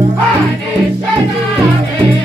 Ani Shana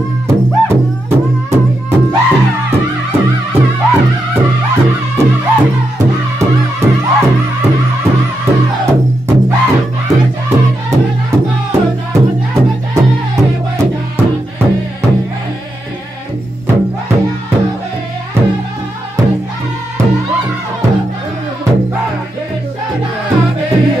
Parabéns.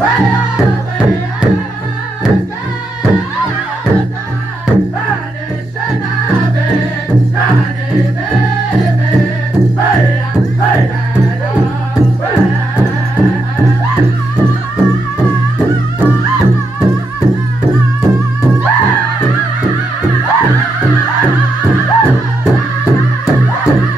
Ah!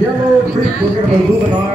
Yellow Creek, we're going to be moving on.